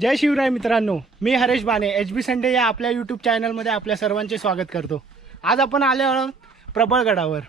जय शिवराय मित्रांनो मी हरेश बाने एच बी संडे या आपल्या यूट्यूब चॅनलमध्ये आपल्या सर्वांचे स्वागत करतो. आज आपण आले आहोत प्रबळगडावर.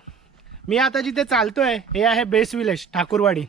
मी आता जिथे चालतो आहे हे आहे बेस विलेज ठाकूरवाडी.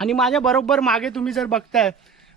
आणि माझ्या बरोबर मागे तुम्ही जर बघताय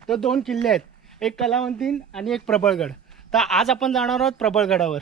तर दोन किल्ले आहेत. एक कलावंतीन आणि एक प्रबळगड. तर आज आपण जाणार आहोत प्रबळगडावर.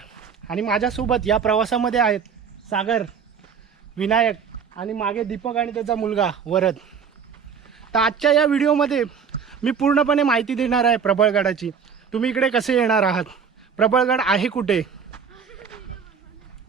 आणि माझ्यासोबत या प्रवासामध्ये आहेत सागर विनायक आणि मागे दीपक आणि त्याचा मुलगा वरद. तर आजच्या या व्हिडिओमध्ये मी पूर्णपणे माहिती देणार आहे प्रबळगडाची. तुम्ही इकडे कसे येणार आहात? प्रबळगड आहे कुठे?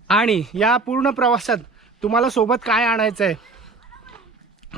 आणि या पूर्ण प्रवासात तुम्हाला सोबत काय आणायचं आहे?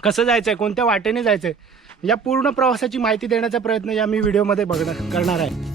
कसं जायचं आहे? कोणत्या वाटेने जायचं आहे? या पूर्ण प्रवासाची माहिती देण्याचा प्रयत्न या मी व्हिडिओमध्ये बघणार करणार आहे.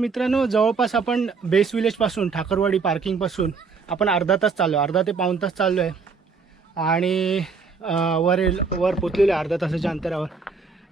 मित्रांनो जवळपास आपण बेस विलेजपासून ठाकरवाडी पार्किंगपासून आपण अर्धा तास चाललो अर्धा ते पाऊण तास चाललो आहे आणि वर वर पोचलेलो आहे अर्धा तासाच्या अंतरावर.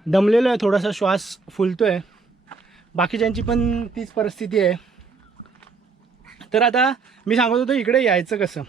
दमलेलो आहे थोडासा श्वास फुलतो आहे बाकीच्यांची पण तीच परिस्थिती आहे. तर आता मी सांगत होतो इकडे यायचं कसं?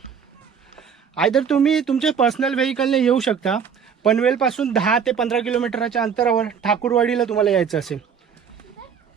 आयदर तुम्ही तुमच्या पर्सनल व्हेकलने येऊ शकता पनवेलपासून दहा ते पंधरा किलोमीटरच्या अंतरावर ठाकूरवाडीला तुम्हाला यायचं असेल.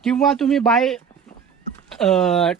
किंवा तुम्ही बाय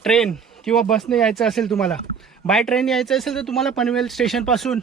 ट्रेन किंवा बसने यायचं असेल तुम्हाला. बाय ट्रेन यायचं असेल तर तुम्हाला पनवेल स्टेशनपासून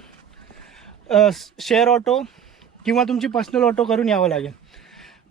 शेअर ऑटो किंवा तुमची पर्सनल ऑटो करून यावं लागेल.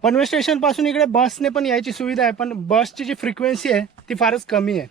पनवेल स्टेशनपासून इकडे बसने पण यायची सुविधा आहे पण बसची जी फ्रिक्वेन्सी आहे ती फारच कमी आहे.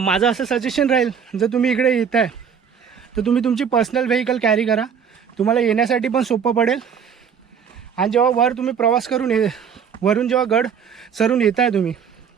माझं असं सजेशन राहील जर तुम्ही इकडे येत आहे तर तुम्ही तुमची पर्सनल व्हेकल कॅरी करा. तुम्हाला येण्यासाठी पण सोपं पडेल. आणि जेव्हा वर तुम्ही प्रवास करून ये वरून जेव्हा गड सरून येत आहे तुम्ही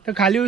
तर खाली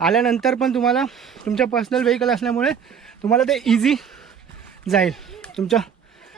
आल्यानंतर पण तुम्हाला तुमच्या पर्सनल व्हेकल असल्यामुळे तुम्हाला ते इझी जाईल. तुमच्या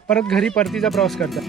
परत घरी परतीचा प्रवास करता.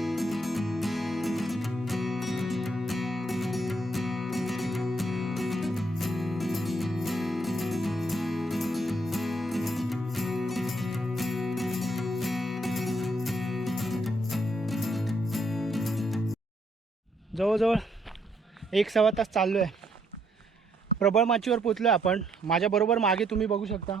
एक सव्वा तास चाललो आहे प्रबळ माचीवर पोचलो आहे आपण माझ्याबरोबर मागे तुम्ही बघू शकता.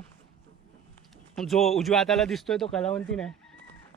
जो उजव्या हाताला दिसतो आहे तो कलावंतीन आहे.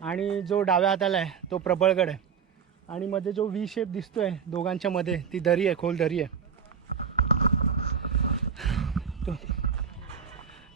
आणि जो डाव्या हाताला आहे तो प्रबळगड आहे. आणि मध्ये जो व्ही शेप दिसतोय दोघांच्या मध्ये ती दरी आहे खोल दरी आहे.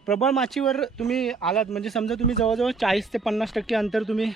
प्रबळ माचीवर तुम्ही आलात. म्हणजे समजा तुम्ही जवळजवळ चाळीस ते पन्नास टक्के अंतर तुम्ही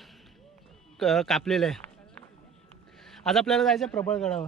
क कापलेलं आहे. आज आपल्याला जायचं आहे प्रबळगडावर.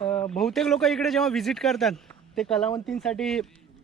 बहुतेक लोक इकडे जेव्हा व्हिजिट करतात ते कलावंतींसाठी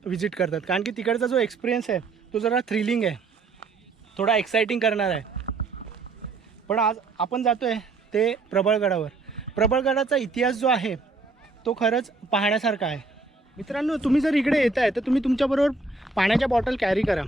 व्हिजिट करतात. कारण की तिकडचा जो एक्सपिरियन्स आहे तो जरा थ्रिलिंग आहे. थोडा एक्साइटिंग करणार आहे. पण आज आपण जातो आहे ते प्रबळगडावर. प्रबळगडाचा इतिहास जो आहे तो खरंच पाहण्यासारखा आहे. मित्रांनो तुम्ही जर इकडे येत आहे तर तुम्ही तुमच्याबरोबर पाण्याच्या बॉटल कॅरी. करा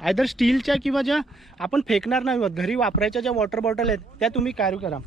आयदर स्टीलच्या किंवा ज्या आपण फेकणार नाही घरी वापरायच्या ज्या वॉटर बॉटल आहेत त्या तुम्ही कॅरी करा.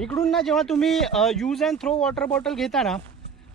इकडून ना जेव्हा तुम्ही use and throw water bottle घेता ना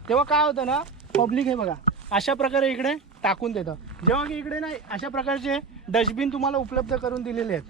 तेव्हा काय होतं ना पब्लिक हे बघा अशा प्रकारे इकडे टाकून देतं. जेव्हा की इकडे ना अशा प्रकारचे डस्टबिन तुम्हाला उपलब्ध करून दिलेले आहेत.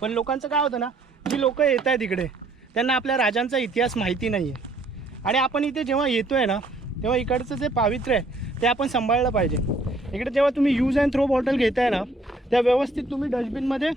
पण लोकांचं काय होतं ना जी लोकं येत आहेत इकडे त्यांना आपल्या राजांचा इतिहास माहिती नाही आहे आणि आपण इथे जेव्हा येतो आहे ना तेव्हा इकडचं जे पावित्र्य आहे ते आपण सांभाळलं पाहिजे. इकडे जेव्हा तुम्ही यूज अँड थ्रो बॉटल घेताय ना त्या व्यवस्थित तुम्ही डस्टबिनमध्ये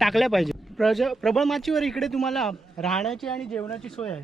टाकल्या पाहिजे. प्रज प्रबळ माचीवर इकडे तुम्हाला राहण्याची आणि जेवणाची सोय आहे.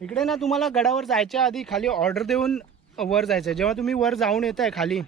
इकडे ना तुम्हाला गडावर जायच्या आधी खाली ऑर्डर देऊन वर जायचं आहे जेव्हा तुम्ही वर जाऊन येत आहे खाली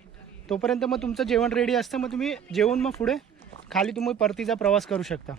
तोपर्यंत मग तुमचं जेवण रेडी असतं मग तुम्ही जेवून मग पुढे खाली तुम्ही परतीचा प्रवास करू शकता.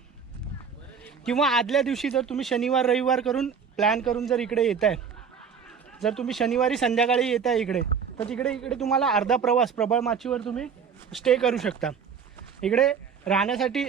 किंवा आदल्या दिवशी जर तुम्ही शनिवार रविवार करून प्लॅन करून जर इकडे येत आहे जर तुम्ही शनिवारी संध्याकाळी येत आहे इकडे तर तिकडे इकडे तुम्हाला अर्धा प्रवास प्रबळ माचीवर तुम्ही स्टे करू शकता. इकडे राहण्यासाठी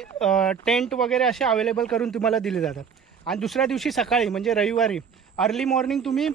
टेंट वगैरे असे अवेलेबल करून तुम्हाला दिले जातात. आणि दुसऱ्या दिवशी सकाळी म्हणजे रविवारी अर्ली मॉर्निंग तुम्ही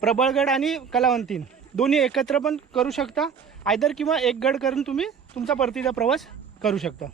प्रबळगड आणि कलावंतीन दोन्ही एकत्र पण करू शकता. आयदर किंवा एक गड करून तुम्ही तुमचा परतीचा प्रवास करू शकता.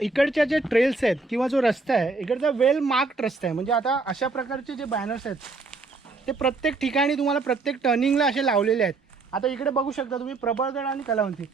इकडच्या जे ट्रेल्स आहेत किंवा जो रस्ता आहे इकडचा वेल मार्क्ड रस्ता आहे. म्हणजे आता अशा प्रकारचे जे बॅनर्स आहेत ते प्रत्येक ठिकाणी तुम्हाला प्रत्येक टर्निंगला असे लावलेले आहेत. आता इकडे बघू शकता तुम्ही प्रबळगड आणि कलावंती.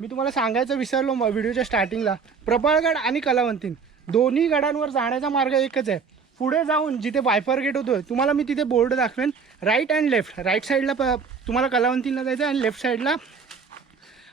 मी तुम्हाला सांगायचं विसरलो मग व्हिडिओच्या स्टार्टिंगला प्रबळगड आणि कलावंतीन दोन्ही गडांवर जाण्याचा मार्ग एकच आहे. पुढे जाऊन जिथे वायफर गेट होतो तुम्हाला मी तिथे बोर्ड दाखवेन. राईट अँड लेफ्ट राईट साईडला प तुम्हाला कलावंतीला जायचं आहे आणि लेफ्ट साईडला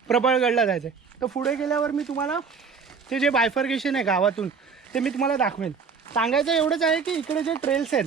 प्रबळगडला जायचं आहे तर पुढे गेल्यावर मी तुम्हाला ते जे बायफर्गेशन आहे गावातून ते मी तुम्हाला दाखवेन. सांगायचं एवढंच आहे की इकडे जे ट्रेल्स आहेत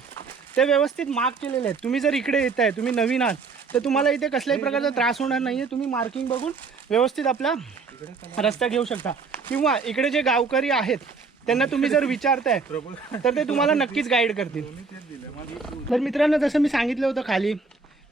ते व्यवस्थित मार्क केलेले आहेत. तुम्ही जर इकडे येत आहे तुम्ही नवीन आहात तर तुम्हाला इथे कसल्याही प्रकारचा त्रास होणार नाही आहे तुम्ही मार्किंग बघून व्यवस्थित आपला रस्ता घेऊ शकता. किंवा इकडे जे गावकरी आहेत त्यांना तुम्ही जर विचारताय तर ते तुम्हाला नक्कीच गाईड करतील. तर मित्रांनो जसं मी सांगितलं होतं खाली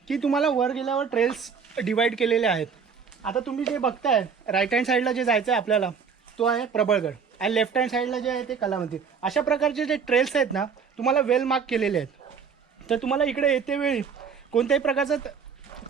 की तुम्हाला वर गेल्यावर ट्रेल्स डिवाईड केलेले आहेत. आता तुम्ही जे बघताय राईट हँड साईडला जे जायचं आहे आपल्याला तो आहे प्रबळगड. आणि लेफ्ट हँड साईडला जे आहे ते कलावंती. अशा प्रकारचे जे ट्रेल्स आहेत ना तुम्हाला वेल मार्क केलेले आहेत. तर तुम्हाला इकडे येते वेळी कोणत्याही प्रकारचा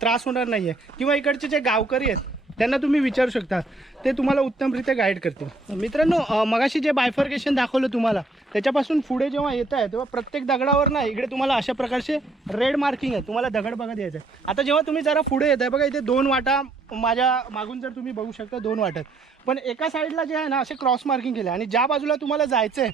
त्रास होणार नाही आहे किंवा इकडचे जे गावकरी आहेत त्यांना तुम्ही विचारू शकता. ते तुम्हाला उत्तमरित्या गाईड करतील. मित्रांनो मगाशी जे बायफर्केशन दाखवलं तुम्हाला त्याच्यापासून पुढे जेव्हा येत आहे तेव्हा प्रत्येक दगडावर ना इकडे तुम्हाला अशा प्रकारचे रेड मार्किंग आहे तुम्हाला दगड बघत यायचं आहे आता जेव्हा तुम्ही जरा पुढे येत आहे बघा इथे दोन वाटा माझ्या मागून जर तुम्ही बघू शकता दोन वाटत पण एका साईडला जे आहे ना असे क्रॉस मार्किंग केले आणि ज्या बाजूला तुम्हाला जायचं आहे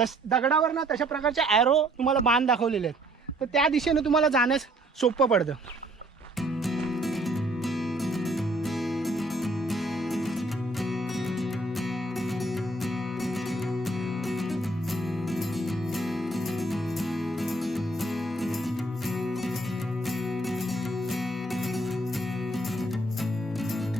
तस दगडावर ना तशा प्रकारचे ॲरो तुम्हाला बाण दाखवलेले आहेत. तर त्या दिशेने तुम्हाला जाण्यास सोपं पडतं.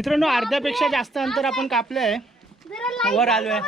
मित्रांनो अर्ध्यापेक्षा जास्त अंतर आपण कापलं आहे वर आलोय.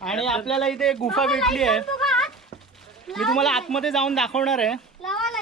आणि आपल्याला इथे गुफा भेटली आहे. मी तुम्हाला आतमध्ये जाऊन दाखवणार आहे.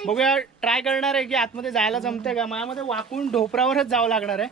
बघूया ट्राय करणार आहे की आतमध्ये जायला जमतंय का. माझ्यामध्ये वाकून ढोपरावरच जावं लागणार आहे.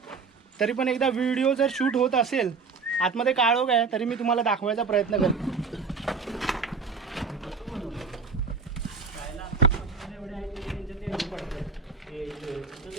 तरी पण एकदा व्हिडिओ जर शूट होत असेल आतमध्ये काळोख आहे तरी मी तुम्हाला दाखवायचा प्रयत्न करेन.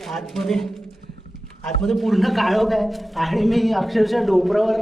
आतमध्ये. आतमध्ये पूर्ण काळोख आहे. आणि मी अक्षरशः डोपरावर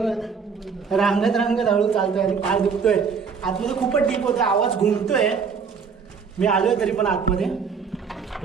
रांगत रांगत हळू चालतोय आणि पाय दुखतोय. आतमध्ये खूपच डीप होतं आवाज घुमतोय. मी आलोय तरी पण आतमध्ये.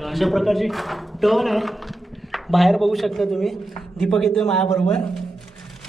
अशा प्रकारची टर्न आहे. बाहेर बघू शकता तुम्ही. दीपक येतोय माझ्याबरोबर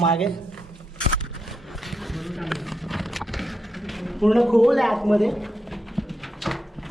मागे. पूर्ण खोल आहे आतमध्ये.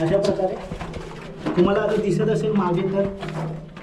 अशा प्रकारे. तुम्हाला आता दिसत असेल मागे तर.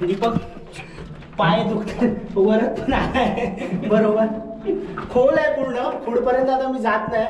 दीपक. पाय दुखत वरत पण आहे. बरोबर? खोल आहे पूर्ण. पुढपर्यंत आता मी जात नाही.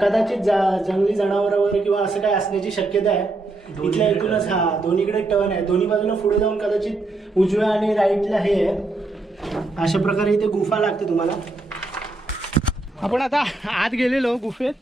कदाचित जा जंगली जनावरावर किंवा असं काय असण्याची शक्यता आहे. इथल्या इथूनच हा दोन्हीकडे टर्न आहे. दोन्ही बाजूला पुढे जाऊन कदाचित उजव्या आणि राईटला हे आहे. अशा प्रकारे इथे गुफा लागते तुम्हाला. आपण आता आत गेलेलो गुफेत.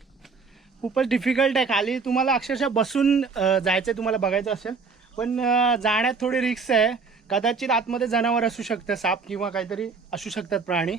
खूपच डिफिकल्ट आहे. खाली तुम्हाला अक्षरशः बसून जायचं आहे तुम्हाला बघायचं असेल. पण जाण्यात थोडी रिक्स आहे. कदाचित आतमध्ये जनावर असू शकतं साप किंवा काहीतरी असू शकतात प्राणी.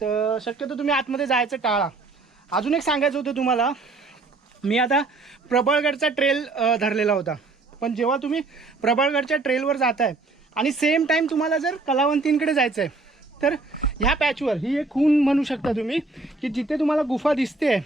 तर शक्यतो तुम्ही आतमध्ये जायचं टाळा. अजून एक सांगायचं होतं तुम्हाला. मी आता प्रबळगडचा ट्रेल धरलेला होता. पण जेव्हा तुम्ही प्रबळगडच्या ट्रेलवर जाताय आणि सेम टाईम तुम्हाला जर कलावंतींकडे जायचं आहे तर ह्या पॅचवर ही एक खून म्हणू शकता तुम्ही की जिथे तुम्हाला गुफा दिसते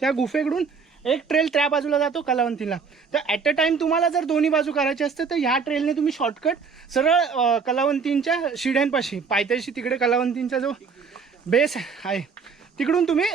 त्या गुफेकडून एक ट्रेल त्या बाजूला जातो कलावंतीला. तर ॲट अ टाइम तुम्हाला जर दोन्ही बाजू करायची असते तर ह्या ट्रेलने तुम्ही शॉर्टकट सरळ कलावंतींच्या शिड्यांपाशी पायथ्याशी तिकडे कलावंतींचा जो बेस आहे तिकडून तुम्ही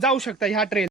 जाऊ शकता ह्या ट्रेल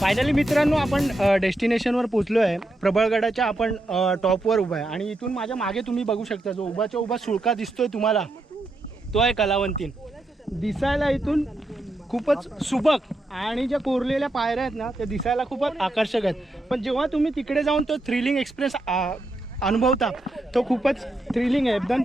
फायनली मित्रांनो आपण डेस्टिनेशनवर पोचलो आहे प्रबळगडाच्या आपण टॉपवर उभा आहे. आणि इथून माझ्या मागे तुम्ही बघू शकता जो उभाच्या उभा सुळका दिसतोय तुम्हाला. तो आहे कलावंतीन. दिसायला इथून खूपच सुबक आणि ज्या कोरलेल्या पायऱ्या आहेत ना त्या दिसायला खूपच आकर्षक आहेत. पण जेव्हा तुम्ही तिकडे जाऊन तो थ्रिलिंग एक्सप्रेस अनुभवता तो खूपच थ्रिलिंग आहे. एकदम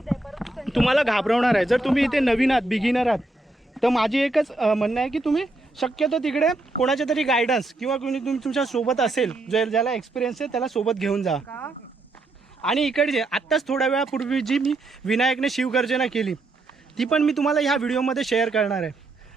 तुम्हाला घाबरवणार आहे. जर तुम्ही इथे नवीन आहात बिगिनर आहात तर माझी एकच म्हणणं आहे की तुम्ही शक्यतो तिकडे कोणाच्या तरी गायडन्स किंवा कोणी तुम्ही तुमच्यासोबत असेल जे ज्याला एक्सपिरियन्स आहे त्याला सोबत घेऊन जा. आणि इकडचे आत्ताच थोड्या वेळापूर्वी जी मी विनायकने शिवगर्जना केली ती पण मी तुम्हाला ह्या व्हिडिओमध्ये शेअर करणार आहे.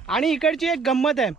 आणि इकडची एक गंमत आहे.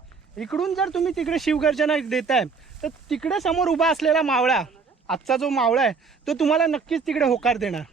इकडून जर तुम्ही तिकडे शिवगर्जना देताय तर तिकडे समोर उभा असलेला मावळा आजचा जो मावळा आहे तो तुम्हाला नक्कीच तिकडे होकार देणार.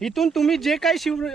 इथून तुम्ही जे काही शिव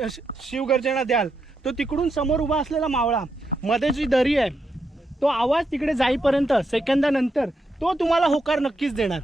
शिवगर्जना द्याल तो तिकडून समोर उभा असलेला मावळा मध्ये जी दरी आहे. तो आवाज तिकडे जाईपर्यंत सेकंदानंतर तो तुम्हाला होकार नक्कीच देणार.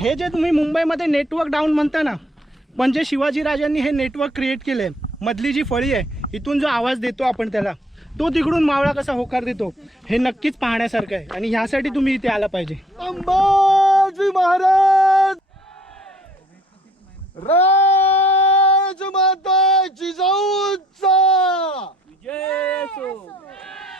हे जे तुम्ही मुंबईमध्ये नेटवर्क डाऊन म्हणता ना म्हणजे पण जे शिवाजीराजांनी हे नेटवर्क क्रिएट केलं आहे मधली जी फळी आहे इथून जो आवाज देतो आपण त्याला तो तिकडून मावळा कसा होकार देतो हे नक्कीच पाहण्यासारखं आहे. आणि ह्यासाठी तुम्ही इथे आला पाहिजे. अंबाजी महाराज!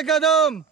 आस्ते कदम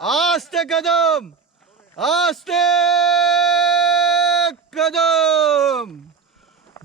आस्ते कदम आस्ते कदम.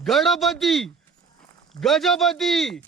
गणपती गजपती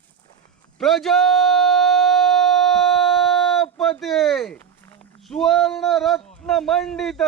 प्रजापते. सुवर्ण रत्न मंडित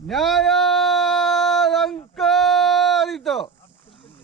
न्यायालंकारित.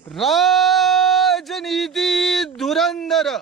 राजनीती धुरंधर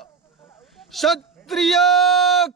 क्षत्रिय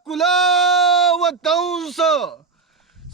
कुलावतंस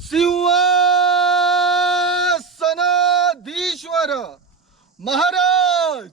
सिंहासनाधीश्वर महाराज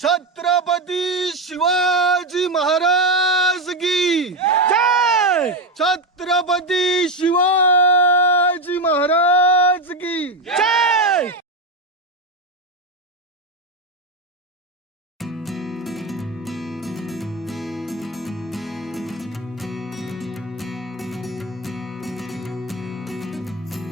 छत्रपती शिवाजी महाराज की। जय! छत्रपती शिवाजी महाराज की। जय!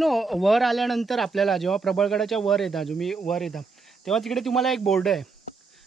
मित्रांनो वर आल्यानंतर आपल्याला जेव्हा प्रबळगडाच्या वर येता तुम्ही वर येता तेव्हा तिकडे तुम्हाला एक बोर्ड आहे.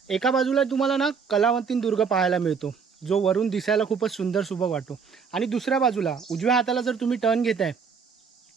एका बाजूला तुम्हाला ना कलावंतीन दुर्ग पाहायला मिळतो जो वरून दिसायला खूपच सुंदर सुबक वाटतो. आणि दुसऱ्या बाजूला उजव्या हाताला जर तुम्ही टर्न घेताय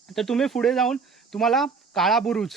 तर तुम्ही पुढे जाऊन तुम्हाला काळा बुरुज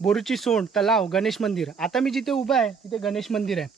बोरूची सोंड तलाव गणेश मंदिर. आता मी जिथे उभा आहे तिथे गणेश मंदिर आहे.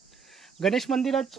गणेश मंदिरात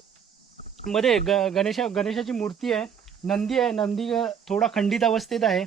मध्ये ग गणेशा गणेशाची मूर्ती आहे नंदी आहे नंदी थोडा खंडित अवस्थेत आहे.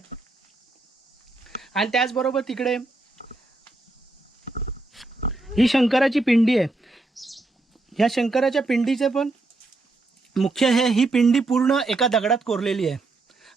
आणि त्याचबरोबर तिकडे ही शंकराची पिंडी आहे. ह्या शंकराच्या पिंडीचे पण मुख्य हे ही पिंडी पूर्ण एका दगडात कोरलेली आहे.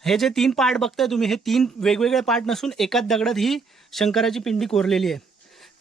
हे जे तीन पार्ट बघताय तुम्ही हे तीन वेगवेगळे पार्ट नसून एकाच दगडात ही शंकराची पिंडी कोरलेली आहे.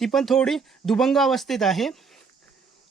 ती पण थोडी दुभंग अवस्थेत आहे.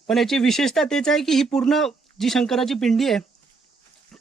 पण याची विशेषता तेच आहे की ही पूर्ण जी शंकराची पिंडी आहे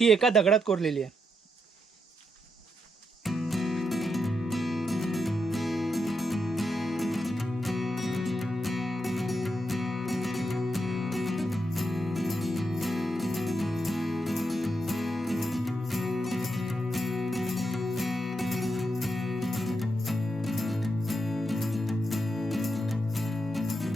ती एका दगडात कोरलेली आहे.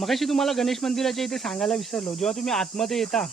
मगाशी तुम्हाला गणेश मंदिराच्या इथे सांगायला विसरलो. जेव्हा तुम्ही आतमध्ये येता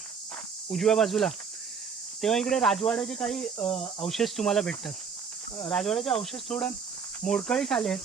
उजव्या बाजूला तेव्हा इकडे राजवाड्याचे काही अवशेष तुम्हाला भेटतात. राजवाड्याचे अवशेष थोडं मोडकळीस आले आहेत.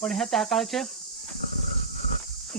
पण ह्या त्या काळचे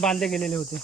बांधले गेलेले होते.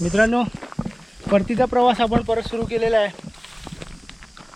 मित्रांनो परतीचा प्रवास आपण परत सुरू केलेला आहे.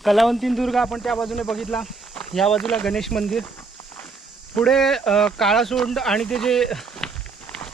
कलावंतीन दुर्ग आपण त्या बाजूने बघितला. या बाजूला गणेश मंदिर. पुढे काळासोंड आणि ते जे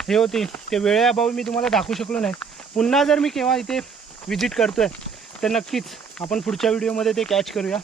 हे होती ते वेळेअभावी मी तुम्हाला दाखवू शकलो नाही. पुन्हा जर मी केव्हा इथे व्हिजिट करतो आहे तर नक्कीच आपण पुढच्या व्हिडिओमध्ये ते कॅच करूया.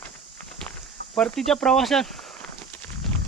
परतीच्या प्रवासात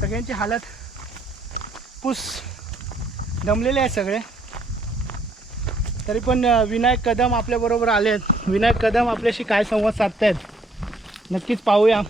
सगळ्यांची हालत पुस दमलेले आहेत सगळे. तरी पण विनायक कदम आपल्याबरोबर आले आहेत विनायक कदम आपल्याशी काय संवाद साधतायत? नक्कीच पाहूया.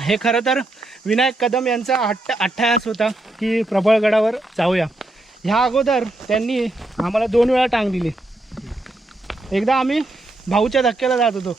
हे खरं तर विनायक कदम यांचा अट्ट अट्टहास होता. की प्रबळगडावर जाऊया. ह्या अगोदर त्यांनी आम्हाला दोन वेळा टांग दिली. एकदा आम्ही भाऊच्या धक्क्याला जात होतो.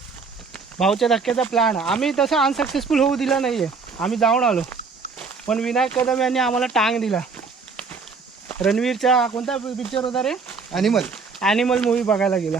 भाऊच्या धक्क्याचा प्लॅन आम्ही तसं अनसक्सेसफुल होऊ दिला नाही आहे आम्ही जाऊन आलो. पण विनायक कदम यांनी आम्हाला टांग दिला. रणवीरचा कोणता पिक्चर होता रे? अॅनिमल ॲनिमल मूवी बघायला गेला.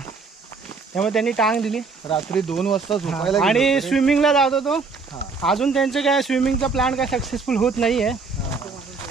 त्यामुळे त्यांनी टांग दिली. रात्री दोन वाजता झोपायला आणि गेलो होतो. रे. स्विमिंगला जात होतो. हा. अजून त्यांचं काय स्विमिंगचा प्लॅन काय सक्सेसफुल होत नाही आहे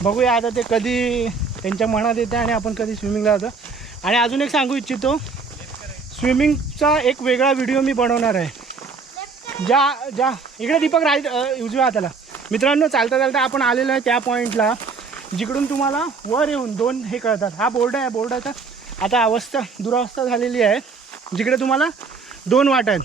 बघूया आता ते कधी त्यांच्या मनात येते आणि आपण कधी स्विमिंगला जातो. आणि अजून एक सांगू इच्छितो. स्विमिंगचा एक वेगळा व्हिडिओ मी बनवणार आहे. ज्या ज्या इकडे दीपक राईट अ, उजव्या हाताला. मित्रांनो चालता चालता आपण आलेलो आहे त्या पॉईंटला जिकडून तुम्हाला वर येऊन दोन हे कळतात. हा बोर्ड आहे बोर्डाचा. आता अवस्था दुरावस्था झालेली आहे. जिकडे तुम्हाला दोन वाट आहेत.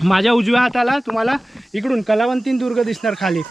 माझ्या उजव्या हाताला तुम्हाला इकडून कलावंतीन दुर्ग दिसणार खाली.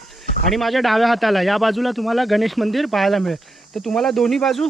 आणि माझ्या डाव्या हाताला या बाजूला तुम्हाला गणेश मंदिर पाहायला मिळेल. तर तुम्हाला दोन्ही बाजू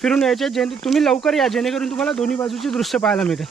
फिरून यायचे जे तुम्ही लवकर या जेणेकरून तुम्हाला दोन्ही बाजूची दृश्य पाहायला मिळेल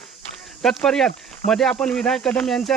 तत्पर्यात मध्ये आपण विनायक कदम यांचा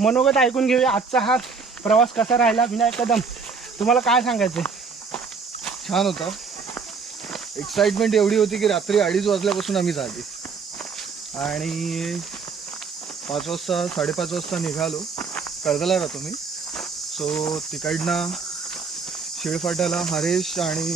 मनोगत ऐकून घेऊया. आजचा हा प्रवास कसा राहिला? विनायक कदम तुम्हाला काय सांगायचं छान होता. एक्साइटमेंट एवढी होती की रात्री अडीच वाजल्यापासून आम्ही झाली आणि पाच वाजता साडेपाच वाजता निघालो. कळगला राहतो मी सो तिकडनं शिळफाट्याला हरेश आणि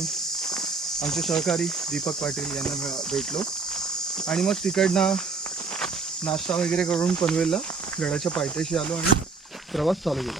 आमचे सहकारी दीपक पाटील यांना भेटलो. आणि मग तिकडनं नाश्ता वगैरे करून पनवेलला गडाच्या पायथ्याशी आलो आणि प्रवास चालू केला.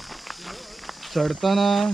चढताना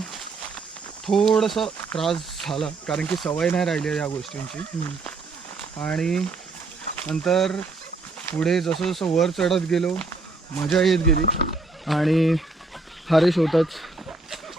थोडंसं त्रास झाला कारण की सवय नाही राहिली आहे या गोष्टींची. आणि नंतर पुढे जसं जसं वर चढत गेलो मजा येत गेली. आणि हरेश होताच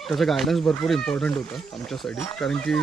त्याचं गायडन्स भरपूर इम्पॉर्टंट होतं आमच्यासाठी. कारण की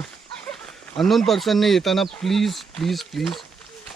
अननोन पर्सनने येताना प्लीज प्लीज प्लीज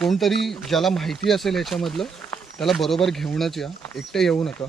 कोणतरी ज्याला माहिती असेल ह्याच्यामधलं त्याला बरोबर घेऊनच या. एकटे येऊ नका.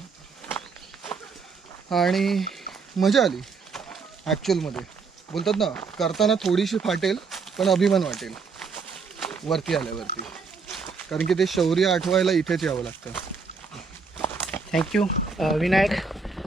आणि मजा आली ॲक्च्युअलमध्ये बोलतात ना करताना थोडीशी फाटेल पण अभिमान वाटेल. वरती आल्यावरती. कारण की ते शौर्य आठवायला इथेच यावं लागतं. थँक्यू विनायक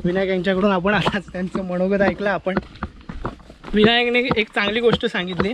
विनायक यांच्याकडून आपण आताच त्यांचं मनोगत ऐकलं आपण. विनायकने एक चांगली गोष्ट सांगितली.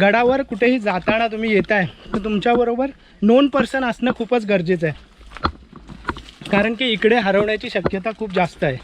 गडावर कुठेही जाताना तुम्ही येत आहे तर तुमच्याबरोबर नोन पर्सन असणं खूपच गरजेचं आहे. कारण की इकडे हरवण्याची शक्यता खूप जास्त आहे.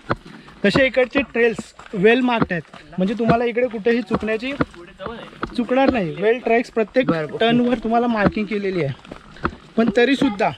तसे इकडचे ट्रेल्स वेल मार्क्ड आहेत. म्हणजे तुम्हाला इकडे कुठेही चुकण्याची चुकणार नाही. वेल ट्रॅक्स प्रत्येक टर्नवर तुम्हाला मार्किंग केलेली आहे. पण तरीसुद्धा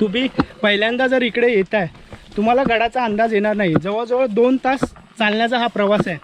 तुम्ही पहिल्यांदा जर इकडे येत आहे तुम्हाला गडाचा अंदाज येणार नाही. जवळजवळ दोन तास चालण्याचा हा प्रवास आहे.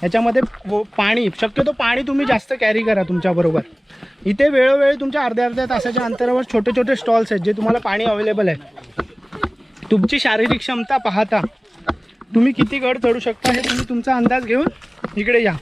ह्याच्यामध्ये पाणी शक्यतो पाणी तुम्ही जास्त कॅरी करा तुमच्याबरोबर इथे वेळोवेळी तुमच्या अर्ध्या अर्ध्या तासाच्या अंतरावर छोटे छोटे स्टॉल्स आहेत जे तुम्हाला पाणी अवेलेबल आहे. तुमची शारीरिक क्षमता पाहता तुम्ही किती गड चढू शकता हे तुम्ही तुमचा अंदाज घेऊन इकडे या.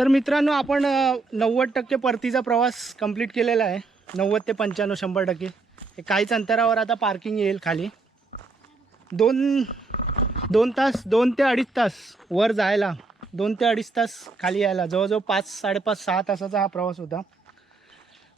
तर मित्रांनो आपण नव्वद टक्के परतीचा प्रवास कंप्लीट केलेला आहे. नव्वद ते पंच्याण्णव शंभर टक्के. हे काहीच अंतरावर आता पार्किंग येईल खाली. दोन दोन तास दोन ते अडीच तास वर जायला दोन ते अडीच तास खाली यायला. जवळजवळ पाच साडेपाच सहा तासाचा हा प्रवास होता.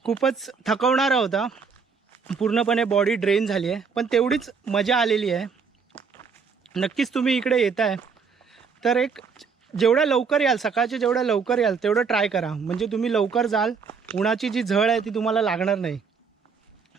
खूपच थकवणारा होता. पूर्णपणे बॉडी ड्रेन झाली आहे. पण तेवढीच मजा आलेली आहे. नक्कीच तुम्ही इकडे येत आहे तर एक जेवढ्या लवकर याल सकाळचे जेवढ्या लवकर याल तेवढं ट्राय करा. म्हणजे तुम्ही लवकर जाल उन्हाची जी झळ आहे ती तुम्हाला लागणार नाही.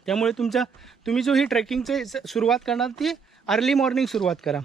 त्यामुळे तुमचा तुम्ही जो ही ट्रेकिंगची स- सुरुवात करणार ती अर्ली मॉर्निंग सुरुवात करा.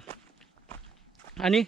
आणि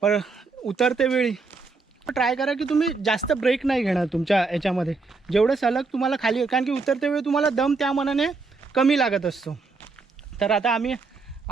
पर उतरते वेळी ट्राय करा की तुम्ही जास्त ब्रेक नाही घेणार तुमच्या याच्यामध्ये. जेवढं सलग तुम्हाला खाली कारण की उतरते वेळी तुम्हाला दम त्या मनाने कमी लागत असतो. तर आता आम्ही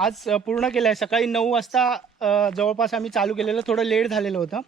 आज पूर्ण केलं आहे सकाळी नऊ वाजता जवळपास आम्ही चालू केलेलं थोडं लेट झालेलं होतं.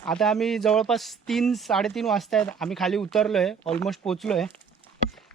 आता आम्ही जवळपास तीन साडेतीन वाजता आहेत आम्ही खाली उतरलो आहे ऑलमोस्ट पोचलो आहे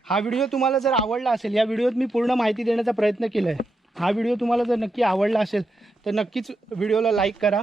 हा व्हिडिओ तुम्हाला जर आवडला असेल या व्हिडिओत मी पूर्ण माहिती देण्याचा प्रयत्न केला आहे हा व्हिडिओ तुम्हाला जर नक्की आवडला असेल तर नक्कीच व्हिडिओला लाईक करा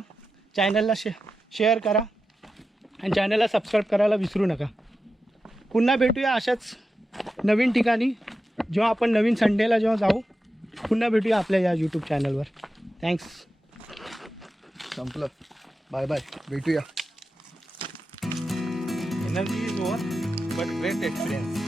चॅनलला शे शेअर करा आणि चॅनलला सबस्क्राईब करायला विसरू नका. पुन्हा भेटूया अशाच नवीन ठिकाणी जेव्हा आपण नवीन संडेला जेव्हा जाऊ पुन्हा भेटूया आपल्या या यूट्यूब चॅनलवर थँक्स संपलं. बाय बाय भेटूया. Is over, but great experience.